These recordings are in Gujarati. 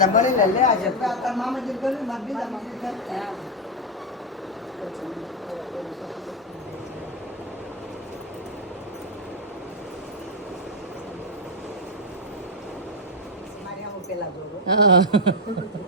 લે. લે આજે તાર મામાજી કર્યું માર બીજા મામા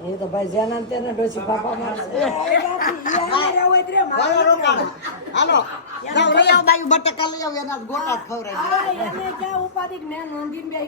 એ તો ભાઈ જેના તેના ડોસી બાપા મારશે હાલો. જાઓ લઈ આવો દાયું બટેકા લઈ આવો એના ગોટા જ એને ક્યાં ઉપાધિ જ્ઞાન નોંધીને બે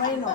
મહિનો.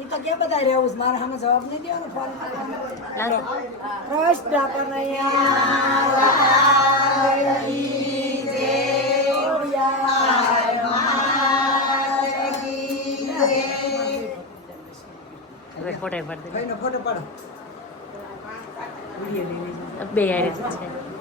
એ તો કે. બધા રહેવું. મારે સામે જવાબ નહીં દેવાનો ફોન ફોટો પાડો બે છે.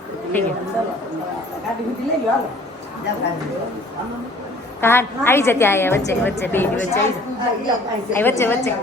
કહાન આવી જતી આયા વચ્ચે વચ્ચે બે વચ્ચે આવી જા વચ્ચે વચ્ચે.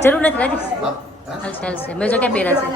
જરૂર નથી રાજેશ ચાલશે ચાલશે મેં જો ક્યાં પહેરા છે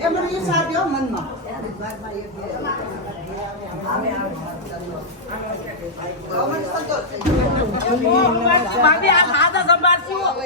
એ મને સાધ્યો મનમાં.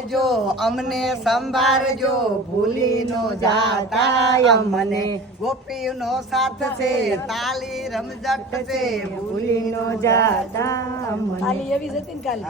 જો અમને સંભાળજો ભૂલી નો જાતા અમને. ગોપી નો સાથ છે તાલી રમઝટ છે ભૂલી નો જાતા અમને. ખાલી એવી હતી ને કાલે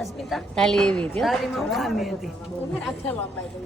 અસ્મિતા? તાલી એવી હતી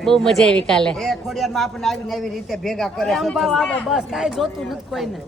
બહુ મજા આવી કાલે એ ખોડિયાર માં આપણને આવીને એવી રીતે ભેગા કરે બસ કાંઈ જોતું નથી કોઈને.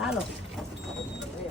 હાલો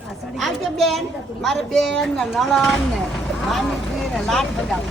આ સડી આમ કે બેન મારે બેન ને નણન ને મામીજી ને લાડ બધા.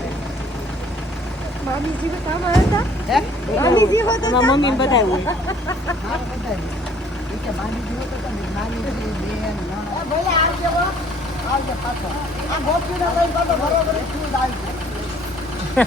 મામીજી તો આમાં હતા હે? મામીજી હોત તો મમ્મી બધાય મામીજી હોત મામીજી, બેન. ભલે આવજે. આવજે પાછો. આ ગોપીનો કઈ બરોબર શું જ આવશે. જો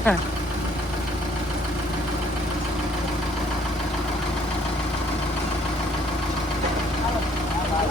આ એ પૂછી જાવ ને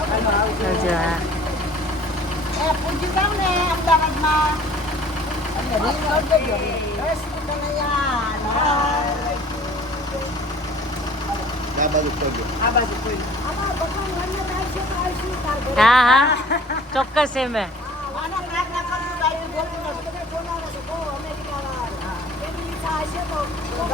અમદાવાદમાં એટલે ring કરજો જો. કૃષ્ણ કનૈયા લાલ. આમાં ભગવાન વન્ય આવશે તો આવશું તાર ઘરે. હા હા. ચોક્કસ છે? મેં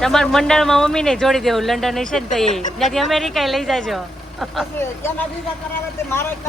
તમારા મંડળમાં મમ્મીને જોડી દેવું. લંડન હશે ને તો એ. ત્યાંથી અમેરિકા લઈ જાજો.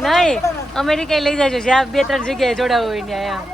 નહીં અમેરિકા લઈ જજો જ્યાં બે ત્રણ જગ્યાએ જોડાવું હોય ત્યાં.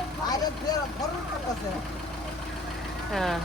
હા.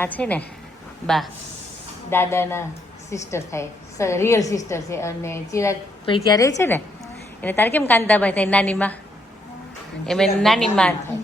આ છે ને બા દાદાના સિસ્ટર થાય. રિયલ સિસ્ટર છે. અને ચિરાગ ભાઈ ત્યાં રહે છે ને? એને તારે કેમ કાંતાભાઈ થાય? નાનીમાં એમ નાની નાનીમાં થાય.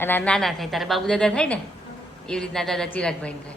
અને આ નાના થાય. તારે બાબુ દાદા થાય ને? એવી રીતના દાદા ચિરાગભાઈ થાય.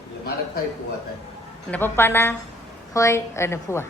અને પપ્પાના ફય અને ફુવા.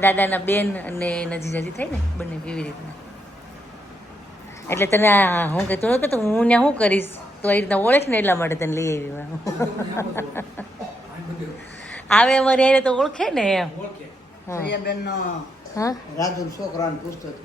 દાદાના બેન અને એના જીજાજી થાય ને? બંને એવી રીતના. એટલે તને આ હું કે તું તો હું ત્યાં શું કરીશ? તો એ રીતના ઓળખ ને એટલા માટે તને લઈ આવી આવે અમારે તો ઓળખે ને એમ. હા. હા? રાજુ છોકરાને પૂછતો હતો.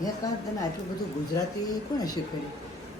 મેં કહ્યું તને આટલું બધું ગુજરાતી કોને શીખવ્યું?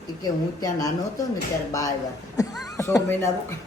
એ કે હું ત્યાં નાનો હતો ને ત્યારે બા આવ્યા સો મહિના રોકાણ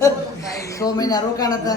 સો મહિના રોકાણ હતા.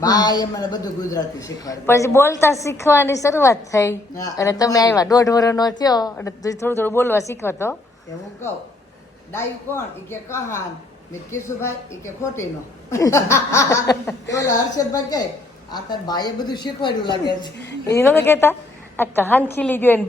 બા એ મને બધું ગુજરાતી શીખવાડ્યું પછી બોલતા શીખવાની શરૂઆત થઈ. અને તમે આવ્યા દોઢ વર્ષનો થયો અને તું થોડું થોડું બોલવા શીખવા તો હું કહું ડાયું કોણ? ઈ કે કહાન. મેં કેશુભાઈ ઈ કે ખોટીનો. બોલો હર્ષદભાઈ કહે આ તાર બાએ બધું શીખવાડ્યું લાગે છે. એ નતો કહેતા આ કહાન ખીલી ગયો ને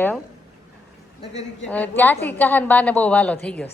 એમ. ત્યાંથી કહાન બાને બહુ વાલો થઈ ગયો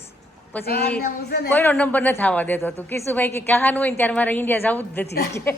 પછી કોઈનો નંબર નથી આવવા દેતો તું કિશુભાઈ કે કહાન હોય ને ત્યારે મારે ઇન્ડિયા જવું જ નથી. કે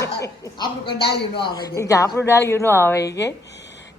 આપણું ડાયું ન આવે કે. આપણું ડાળિયું ન આવે કે.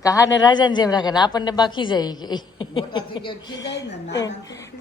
કહાને રાજાને જેમ રાખે ને આપણને બાકી જાય કે.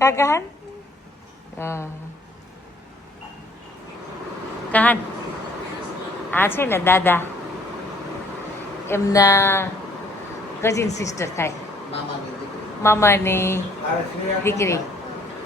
કા કહાન? હા. કહાન? આ છે ને દાદા. એમના કઝિન સિસ્ટર થાય. મામાની દીકરી.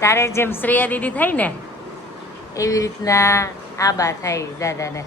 તારે જેમ શ્રેયા દીદી થાય ને એવી રીતના આ બા થાય દાદાને.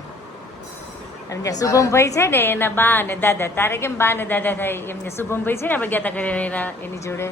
અને જ્યાં શુભમભાઈ છે ને એના બા અને દાદા. તારે કેમ બા અને દાદા થાય? એમને શુભમભાઈ છે ને આપણે ગયા તા ઘરે એના એની જોડે.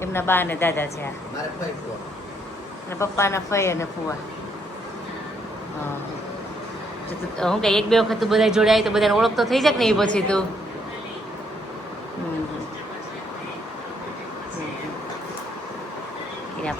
એમના બા અને દાદા છે આ. મારે અને પપ્પાના ફઈ અને ફુવા. હા. હું કે એક બે વખત તું બધા જોડે આવી તો બધાને ઓળખતો થઈ જાય ને એ પછી તું.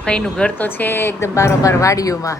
ભાઈનું ઘર તો છે એકદમ બારોબાર વાડીઓમાં.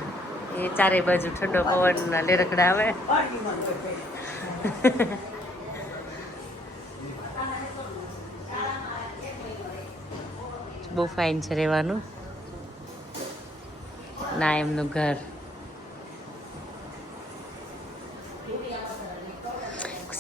એ ચારે બાજુ ઠંડો પવનના લેરકડા આવે. બહુ ફાઇન છે રહેવાનું. ના, એમનું ઘર.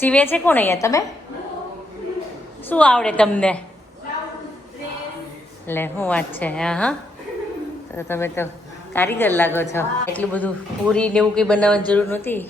સીવે છે કોણ અહીંયા? તમે? શું આવડે તમને? લે શું વાત છે હા હા. તો તમે તો કારીગર લાગો છો. એટલું બધું પૂરી ને એવું કંઈ બનાવવાની જરૂર નહોતી?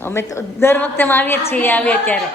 અમે તો દર વખતે આવીએ છીએ આવીએ ત્યારે.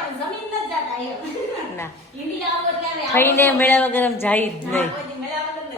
ના. થઈને મેળા વગર આમ જાય જ નહીં.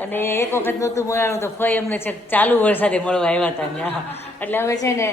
અને એક વખત નહોતું મળવાનું તો ફઈ અમને છે ચાલુ વરસાદે મળવા આવ્યા હતા ત્યાં. એટલે અમે છે ને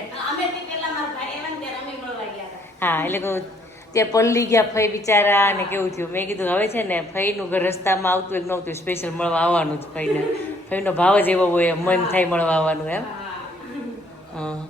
હા એટલે કહું ત્યાં પલ્લી ગયા ફઈ બિચારા ને કેવું થયું? મેં કીધું હવે છે ને ફઈનું ઘર રસ્તામાં આવતું એક નહોતું સ્પેશિયલ મળવા આવવાનું જ ફઈને. ફઈનો ભાવ જ એવો હોય એમ મન થાય મળવા આવવાનું એમ. હા.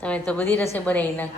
તમે તો બધી રસે બનાવી નાખ.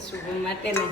શુભમ માટે ને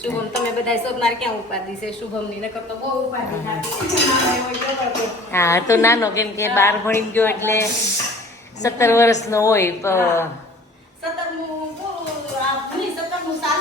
શુભમ તમે બધા શોધનાર ક્યાં ઉપાધિ છે? શુભમની નકર તો બહુ ઉપાધિ હા તો નાનો કેમ કે બાર ભણી ગયો એટલે સત્તર વર્ષનો હોય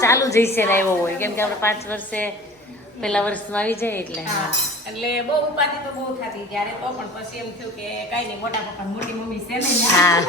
ચાલુ જઈશે ને એવો હોય કેમ કે આપણે પાંચ વર્ષે પેલા વર્ષમાં આવી જાય એટલે. એટલે બહુ ઉપાધિ તો બહુ થતી ત્યારે તો પણ પછી એમ થયું કે કાંઈ નહીં મોટા પપ્પા મોટી મમ્મી છે ને હા.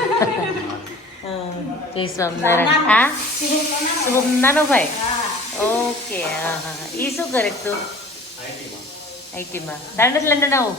જય સ્વામિનારાયણ હા શુભમ નાનો ભાઈ ઓકે હા હા એ શું કરે તું આઈટીમાં તારે નથી લંડન આવું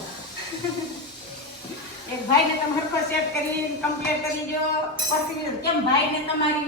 એક ભાઈને તમે હરખો સેટ કરી કમ્પ્લીટ કરી દો પછી કેમ ભાઈને તમારી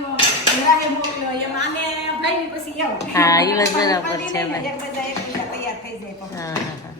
રાહે મોકલ્યો એમ આને ભાઈને પછી આવો. હા, એ વાત બરાબર છે એક બધા એકબીજા તૈયાર થઈ જાય હા હા હા.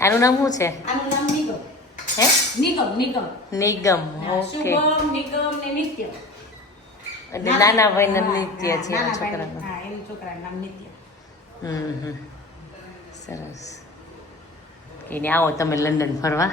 આનું નામ શું છે? આનું નામ નિગમ. હે? નિગમ નિગમ. નિગમ ઓકે. નિગમ ને નિત્ય. એટલે નાના ભાઈના નિત્ય છે છોકરાનું. હા એનું છોકરાનું નામ નિત્ય. હમ હમ. સરસ. એને આવો તમે લંડન ફરવા.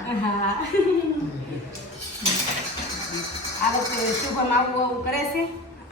આ વખતે શુભમ આવું આવું કરે છે.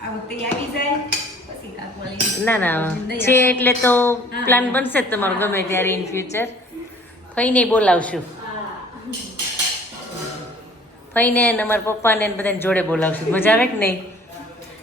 આ વખતે આવી જાય. પછી કાંક વળી ના. ના છે એટલે તો પ્લાન બનશે તમારો ગમે ત્યારે ઇન ફ્યુચર ફઈને બોલાવશું. ફઈને ને અમારા પપ્પાને ને બધાને જોડે બોલાવશું. મજા આવે કે નહીં?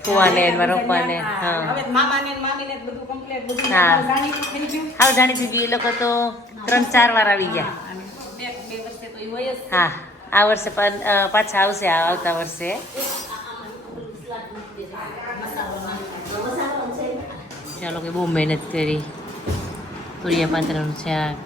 ફુવાને ને મારા પપ્પાને હા. હા. જાણીતું થઈ ગયું. જાણીતી બી એ લોકો તો ત્રણ ચાર વાર આવી ગયા. હા, અને બે બે વર્ષે તો ઈ હોય જ. હા. આ વર્ષે પા- પાછા આવશે આવતા વર્ષે. ચાલો કે બહુ મહેનત કરી. તુરિયા પાત્રનું શાક.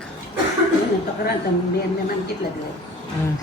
હમ.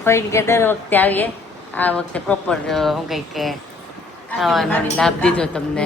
ફઈ કે દર વખતે આવીએ આ વખતે પ્રોપર હું કંઈ કે ખાવાનો લાભ દીધો તમને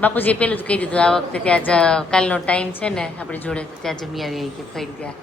બાપુજી પેલું જ કહી દીધું આ વખતે ત્યાં જ કાલનો ટાઈમ છે ને આપણી જોડે તો ત્યાં જમી આવીએ કે ફઈ ત્યાં.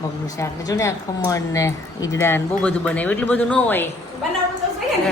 મગનું શાક ને જો ને આ ખમણ ને ઈદડા ને બહુ બધું બનાવ્યું એટલું બધું ન હોય બનાવવું તો ને.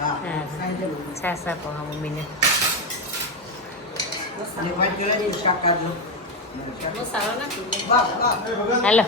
આપો હા. છાશ આપો હા મમ્મીને. હાલો.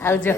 આવજો.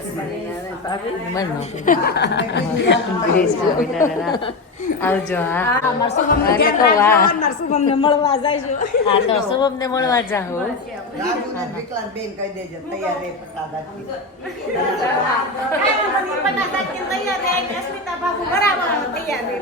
આવજો હા. તો શુભમ ને મળવા રહે.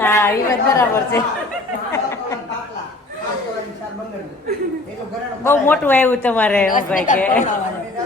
હા એ વાત બરાબર છે. બહુ મોટું આવ્યું તમારે ભાઈ કે.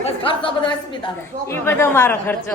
બસ ખર્ચો બધો અસ્મિતા એ બધો મારો ખર્ચો.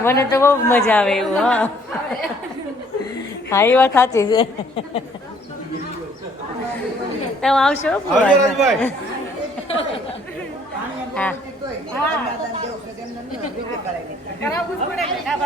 મને તો બહુ મજા આવે એવું હા. હા એ વાત સાચી છે. તમે આવશો હા?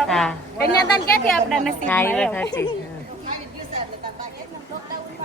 હા કન્યાદાન ક્યાંથી આપણા હા. એ વાત? સાચી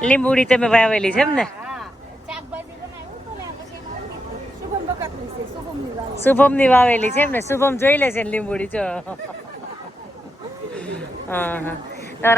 લીંબુડી તમે વાવેલી છે એમ ને. શુભમની વાવેલી છે ને? શુભમ જોઈ લે છે લીંબુડી જો. હા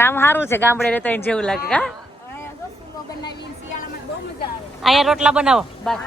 આમ સારું છે ગામડે રહેતા એને જેવું લાગે કા અહીંયા રોટલા બનાવો બસ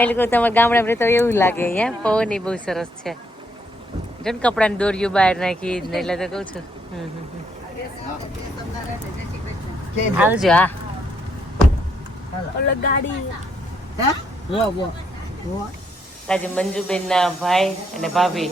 એટલે કોઈ તમારે ગામડામાં રહેતા એવું લાગે અહીંયા પવન બહુ સરસ છે. જો ને કપડાની દોરીઓ બહાર નાખી એટલે તો કહું છું. હમ, હમ. આવજો હા. હે? વો, વો. વો. આજે મંજુબેનના ભાઈ અને ભાભી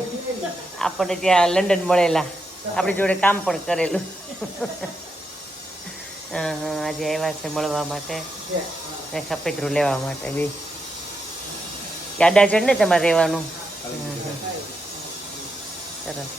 આપણને ત્યાં લંડન મળેલા. આપણી જોડે કામ પણ કરેલું. હા હા આજે આવ્યા છે મળવા માટે. ને સફેદરું લેવા માટે બી. યાદા છે ને તમારે રહેવાનું. સરસ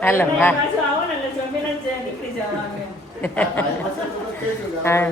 હાલો હા. હા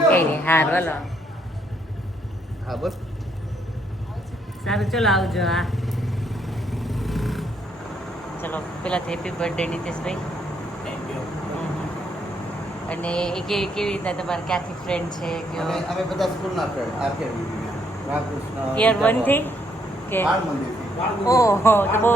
કઈ નહીં હારું હાલો હા બસ સારું ચલો આવજો હા. ચલો પેલા હેપી બર્થડે નીતેશભાઈ. અને એ કેવી કેવી રીતના તમારે ક્યાંથી ફ્રેન્ડ છે કે અમે બધા સ્કૂલના ફ્રેન્ડ આખે રામકૃષ્ણ યર વનથી? કે. ઓહો તો બહુ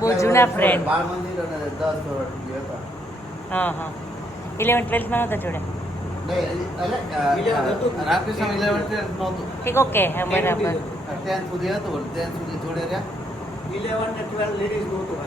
બહુ જૂના ફ્રેન્ડ બાળ મંદિર અને દસ વર્ષથી હતા. હા હા. ઇલેવન ટ્વેલ્થમાં હતા જોડે ઠીક ઓકે હા બરાબર ટેન્થ સુધી હતું. ટેન્થ સુધી જોડે રહ્યા. ઇલેવન ને ટ્વેલ્વ લેડીઝ નહોતું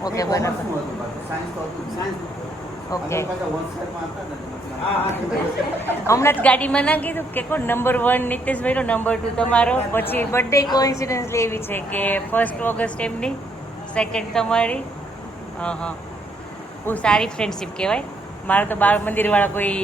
ઓકે બરાબર. નું હતું પાછું, સાયન્સ તો હતું સાયન્સ ઓકે હમણાં જ ગાડીમાં ના કીધું કે કોણ? નંબર વન નીતેશભાઈનો નંબર ટુ તમારો. પછી બર્થડે કોઇન્સિડન્સ એવી છે કે ફર્સ્ટ ઓગસ્ટ એમની સેકન્ડ તમારી. હા હા બહુ સારી ફ્રેન્ડશિપ કહેવાય. મારે તો બાળ મંદિરવાળા કોઈ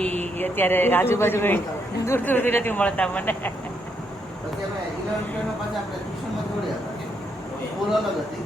અત્યારે આજુબાજુ કોઈ દૂર દૂરથી નથી મળતા મને પછી અમે ઇલેવન ટ્વેલ્વમાં પાછા આપણે ટ્યુશનમાં જોડ્યા હતા સ્કૂલ અલગ હતી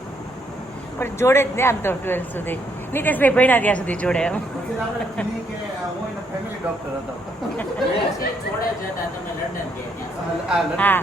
પણ જોડે જ ને આમ તો ટ્વેલ્થ સુધી. નીતેશભાઈ ભણ્યા ત્યાં સુધી જોડે એમ. આપણે clinic એ, હું એનો ફેમિલી ડોક્ટર હતો. આ લંડન હા.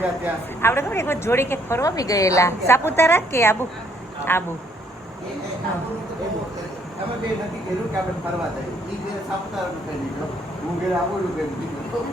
આપણે ખબર એક વખત જોડે કે ફરવા બી ગયેલા સાપુતારા કે આબુ? આબુ.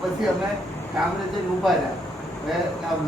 પછી અમે કામરે જઈને ઊભા રહ્યા.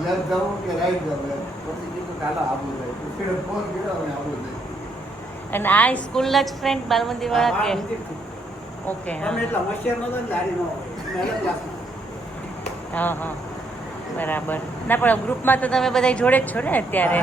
લેફ્ટ જવું કે રાઈટ જવું પછી કીધું આબુ જાય ફોન કર્યો અમે આબુ જઈએ. અને આ સ્કૂલના જ ફ્રેન્ડ બાલ મંદિરવાળા કે? ઓકે હા. હા હા. બરાબર. ના પણ ગ્રુપમાં તો તમે બધા જોડે જ છો ને અત્યારે?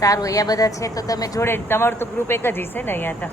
સારું અહીંયા બધા છે તો તમે જોડે તમારું તો ગ્રુપ એક જ હશે ને અહીંયા તો?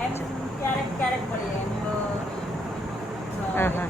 એમ ક્યારેક ક્યારેક મળીએ. એમ તો, હા હા.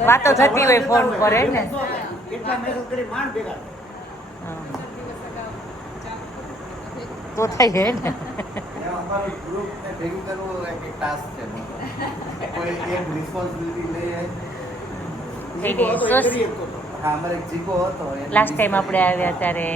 વાતો થતી હોય ફોન પર હે ને. તો થઈ હે ને? લાસ્ટ ટાઈમ આપણે આવ્યા ત્યારે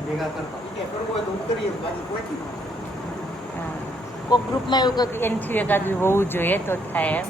ભેગા કરતો ઈ કે કરવું હોય તો હું કરીએ બાકી પહોંચી ન હા કોઈક ગ્રુપમાં એવું કંઈક એનથી એકાદ બી હોવું જોઈએ તો જ થાય એમ.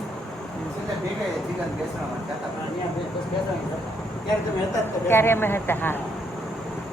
ત્યારે તમે હતા જ તો ત્યારે અમે હતા હા.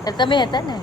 તો તમે હતા ને.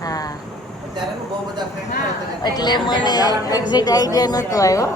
હા. એટલે મને એક્ઝેક્ટ આઈડિયા નહોતો આવ્યો.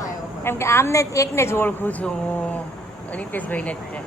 કેમ કે આમને એકને જ ઓળખું છું હું નીતેશભાઈને જ છે.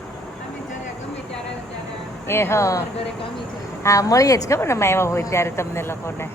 એ હા. હા મળીએ જ ખબર ને એવા હોય ત્યારે તમને લોકોને.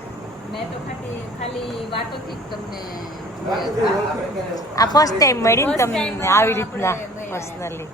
મેં તો ખાલી ખાલી વાતોથી જ તમને બાકી તો ઓળખે. આ ફર્સ્ટ ટાઈમ મળીને First તમને આવી રીતના પર્સનલી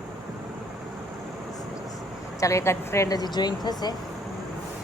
ચાલો એકાદ ફ્રેન્ડ હજી જોઈન થશે.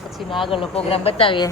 પછીનો આગળનો પ્રોગ્રામ બતાવીએ.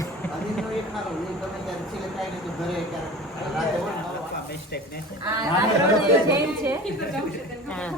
હા.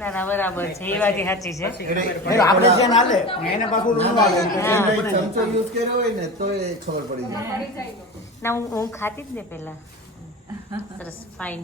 ના ના બરાબર છે. એ વાત સાચી છે. આપણે છે હાલે એને પાછું ના, ન ના, હાલે. એને કોઈ ચમચો યુઝ કર્યો હોય ને તો એ ખબર પડી જાય. ના હું હું ખાતી જ ને પહેલા. સરસ ફાઇન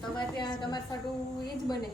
તમારે ત્યાં તમારે સાટું એ જ બને.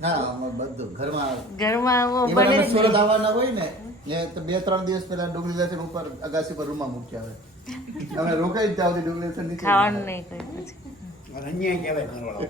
ના બધું ઘરમાં. ઘરમાં આવો બને સુરત આવવાના હોય ને એ તો બે ત્રણ દિવસ પહેલા ડુંગળી લસણ ઉપર અગાસી પર રૂમમાં મૂક્યા આવે અમે રોકાઈ જ ત્યાં સુધી ડુંગળી લસણ ખાવાનું નહીં કોઈ પછી. કહેવાય ઘરવાળો.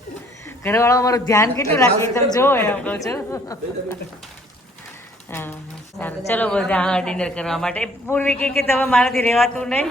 ઘરવાળો અમારું ધ્યાન કેટલું રાખે તમે જો એમ કહું છું. સારું ચલો બધા હા ડિનર કરવા માટે. પૂર્વી કે કે તમે મારાથી રહેવાતું નહીં?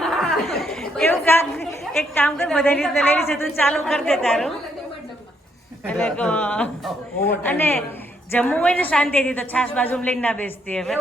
એવું કામ એક કામ કર બધા રીતના લઈ છે તું ચાલુ કર દે તારું. એટલે કહો, અને જમવું હોય ને શાંતિથી તો છાશ બાજુ લઈને ના બેસતી હવે.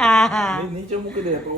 હા હા. નીચે મૂકી દે તો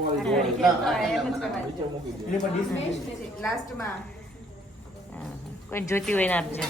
કોઈ જોતી હોય ને આપજો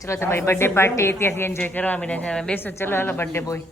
ચલો તમારી બર્થડે પાર્ટી ત્યાંથી એન્જોય કરવા માંડ્યા છે. બેસો ચલો હાલો બર્થડે બોય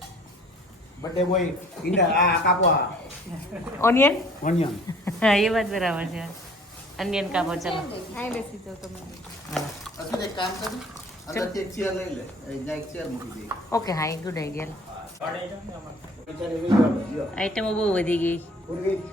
બર્થડે બોય ઇન્ડા આ કાપો ઓનિયન ઓનિયન હા એ વાત બરાબર છે. અનિયન કાપો ચલો. હા. અશ્વિન, એક કામ કર. અંદરથી એક ચેર લઈ લે. અહીંયા એક ચેર મૂકી દે. ઓકે હા એ ગુડ આઈડિયા. આઈટમો બહુ વધી ગઈ.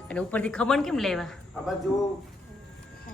અને ઉપરથી ખમણ કેમ લેવા? આ બાજુ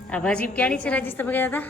આ ભાજી ક્યાંની છે રાજેશ તમે કહેતા હતા?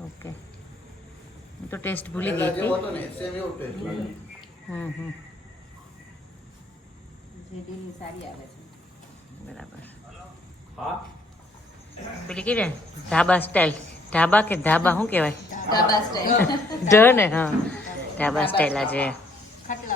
ઓકે. તો ટેસ્ટ ભૂલી ગઈ હતી. હમ હમ. જેડીની સારી આવે છે. બરાબર. પેલી કે ધાબા સ્ટાઇલ ધાબા કે ધાબા શું કહેવાય? ઢ ને હા. ધાબા સ્ટાઇલ આજે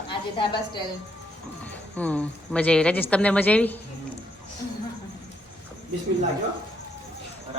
આજે ધાબા હમ મજા આવી. રાજેશ તમને મજા આવી?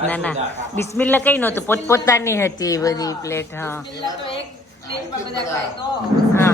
ના ના. બિસ્મિલ્લા કઈ નહોતું. પોતપોતાની હતી એ બધી પ્લેટ હા. બિસ્મિલ્લા તો એક પ્લેટમાં બધા ખાય તો. હા.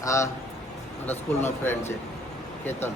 હા. મારા સ્કૂલનો ફ્રેન્ડ છે કેતન.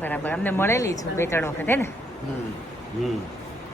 બરાબર. અમને મળેલી છું બે ત્રણ વખત હે ને? હમ.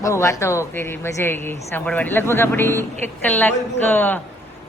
બહુ વાતો કરી મજા આવી ગઈ સાંભળવાની. લગભગ આપણી એક કલાક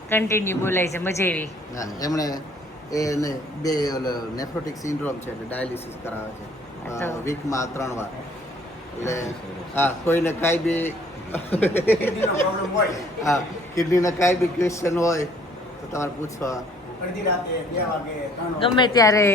કન્ટિન્યુ બોલાય છે મજા આવી. એમણે એને બે ઓલો નેફ્રોટિક સિન્ડ્રોમ છે એટલે ડાયાલિસિસ કરાવે છે. વીકમાં ત્રણ વાર. એટલે હા કોઈને કાંઈ બી કિડનીનો પ્રોબ્લેમ હોય. હા કિડનીના કાંઈ બી ક્વેશ્ચન હોય તો તમારે પૂછવા. ગમે ત્યારે.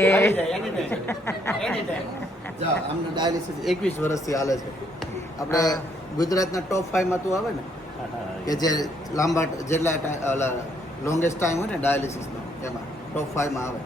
અમને ડાયાલિસિસ એકવીસ વર્ષથી હાલે છે. આપણે ગુજરાતના ટોપ ફાઈવમાં તું આવે ને કે જે લાંબા જેટલા ઓલા લોંગેસ્ટ ટાઈમ હોય ને ડાયાલિસિસનો એમાં. ટોપ ફાઈવમાં આવે.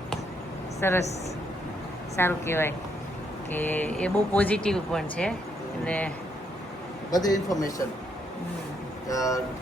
સરસ. સારું કહેવાય કે એ બહુ પોઝિટિવ પણ છે. અને બધી ઇન્ફોર્મેશન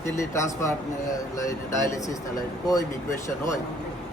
કિડની ટ્રાન્સપ્લાન્ટને લઈને ડાયાલિસિસને લઈને કોઈ બી ક્વેશ્ચન હોય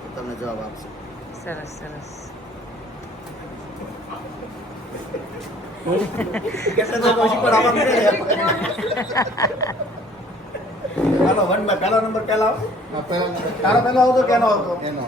તો તમને જવાબ આપશે. સરસ સરસ. કેટલા તો પછી પણ આવા પહેલો નંબર પહેલા તારો પહેલો આવતો કેનો આવતો? એનો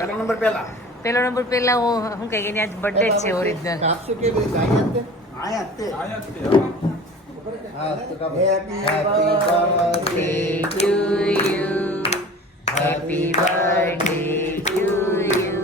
પહેલો નંબર પહેલા. પેલો નંબર પહેલા હું શું કહે કે એની આજ બર્થડે છે ઓરિજિનલ કાપશો અહીંયા જ તે? આયા તે. હા તો કાપો. Happy birthday to you. happy birthday to you.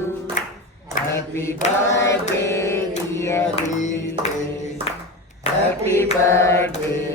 Happy birthday,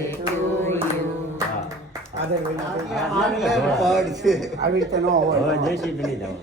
આદર વિના કોઈ પડ છે. આવી રીતે ન હોય હવે જયશ્રી બની જવાનું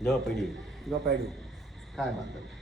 જો પડી જો પડ્યું કાંઈ વાંધો નહીં.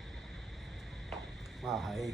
હા હા એ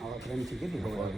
આવા પ્રેમથી કીધું ખબર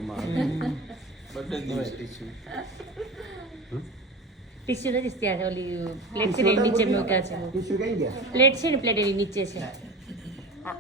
ટીસ્યુ નથી ત્યાં ઓલી પ્લેટ છે ને એની નીચે મૂક્યા છે ટીસ્યુ કઈ ગયા પ્લેટ છે ને પ્લેટ એની નીચે છે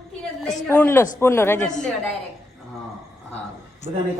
થી જ લઈ લો. સ્પૂન લો સ્પૂન લો રાજેશ જ લેવા direct. હા હા બધાને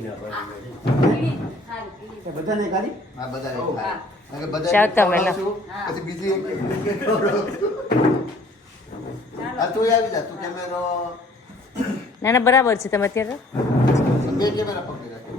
ના પડી. બધાને ખાધી હા બધાને ખાય. કારણ કે બધાને ચાલતા વહેલા. ખવડાવશું, પછી બીજી એક તું આવી જા તું કેમેરો ના ના બરાબર છે તમે અત્યારે બે કેમેરા પકડી રાખે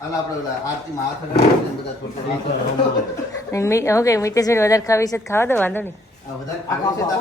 હાલ આપણે ઓલા આરતીમાં હાથ અડાડીને બધા થોડું થોડું. મી- હું કઈ મિતેશભાઈ વધારે ખાવી છે ખાવા દો વાંધો નહીં. વધારે ખાવું છે તો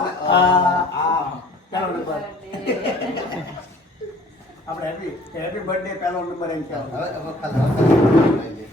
આપણે આ આ પહેલો નંબર આપણે હેપી હેપી બર્થડે પહેલો નંબર એમ કહેવાનું હવે હવે ખાલી હવે ખાલી લઈ લઈએ.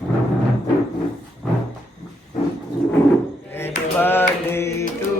Happy birthday to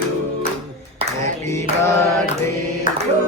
you. Happy birthday to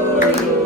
you.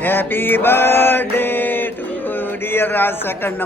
Happy birthday to dear Raj second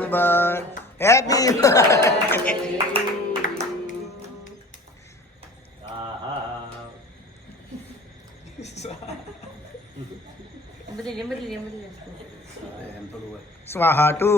સ્વાહા ટુ.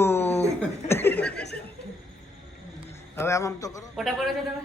હવે આમ આમ તો કરો. ફોટા પડો છો તમે?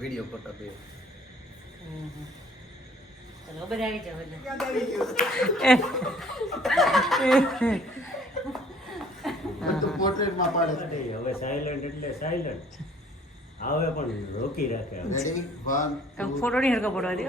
વીડિયો ફોટા બે. ચલો બધા આવી જાઓ એટલે. પોર્ટ્રેટમાં પાડે હવે સાયલન્ટ એટલે સાયલન્ટ આવે પણ રોકી રાખે. ફોટો નહીં હરકો પડવા દે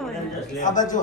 આ બાજુ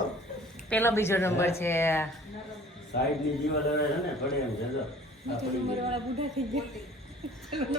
પેલો બીજો નંબર છે. સાઈડની દિવાલ હવે છે ને પડે એમ છે જો. આ પડી ગઈ. એટલે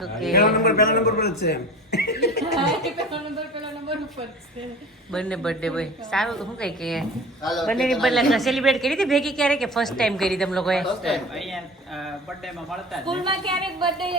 કહું કે પહેલો નંબર પહેલો નંબર પર જ છે બંને બર્થડે ભાઈ સારું શું કઈ કે? બંનેની કેક સેલિબ્રેટ કરી હતી ભેગી ક્યારે કે ફર્સ્ટ ટાઈમ કરી તમે લોકોએ? સ્કૂલમાં ક્યારેક birthday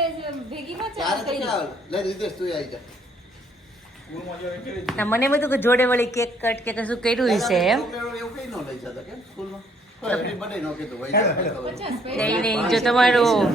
ભેગી ન ચાલે આવે? લે રીતેશ તું આવી જા ના, મને એમ હતું કે જોડે વળી કેક કટ કે કશું કર્યું હશે એમ. છોકરાઓ એવું કઈ ન લઈ જતા કેમ સ્કૂલમાં? એવરીબડી નો કીધું ભાઈ જા, કઈ નહીં જો તમારું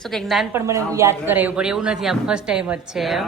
શું કંઈક નાનપણ મને યાદ કરાયું પણ એવું નથી આમ ફર્સ્ટ ટાઈમ જ છે એમ.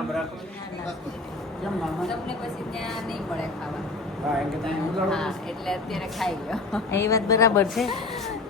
તમને પછી ત્યાં નહીં મળે ખાવા. હા એમ કે ત્યાં ઉતારો હા એટલે અત્યારે ખાઈ ગયો એ વાત બરાબર છે.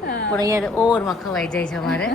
પણ અહીંયા ઓવરમાં ખવાઈ જાય છે અમારે.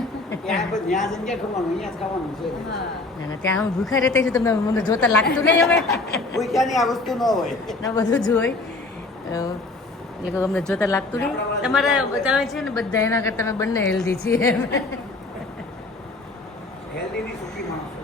ત્યાં હું. ભૂખા રહેતા છું તમને મને જોતા લાગતું નહીં હવે. ભૂખ્યાની આ વસ્તુ ન હોય. ના બધું જ હોય. એટલે કહું અમને જોતા લાગતું નહીં. તમારા બતાવે છે ને બધા એના કરતા અમે બંને હેલ્ધી છીએ હેલ્ધીની સુખી માણસો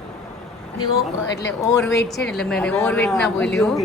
ની ઓ- એટલે ઓવરવેટ છે ને એટલે મેં ઓવરવેટ ના બોલ્યું.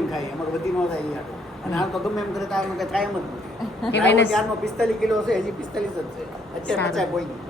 અને હાલ તો ગમે એમ કરે તો કઈ થાય એમ જ નથી. કે લાવો એને- ત્યારનો 45 કિલો છે હજી 45 જ છે. અત્યારે સારું. 50 કોઈ નહીં.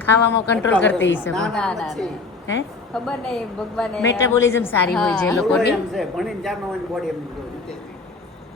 ખાવામાં કંટ્રોલ કરતી હશે ના, ના, ના, હે? ખબર નહીં ભગવાન મેટાબોલિઝમ સારી હોય છે એ લોકોની. ભણીને ને રીતે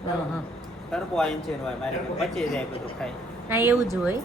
હા, હા. ટર્બો એન્જિન હોય મારે બચી જાય બધું ખાઈ. હા એવું જ હોય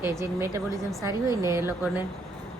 કે જેની મેટાબોલિઝમ સારી હોય ને એ લોકોને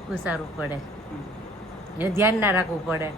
બહુ સારું પડે એને ધ્યાન ના રાખવું પડે.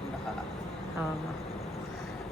ખાવામાં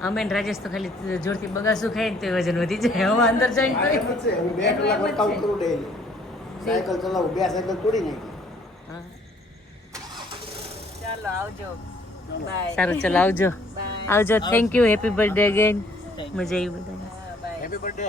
અમે રાજેશ તો ખાલી જોરથી બગાસું ખાઈ તો વજન વધી જાય. હવે અંદર જઈને છે. હું બે કલાક વર્કઆઉટ કરું ડેલી સાયકલ ચલાવું બે સાયકલ તોડી નાખી. ચાલો આવજો. બાય સારું ચલો આવજો. આવજો. Thank you happy birthday again મજા આવી બધા હેપી બર્થડે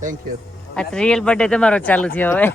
થેન્ક યુ આ રિયલ બર્થડે તમારો ચાલુ થયો હવે.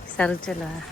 સારું ચલો હા.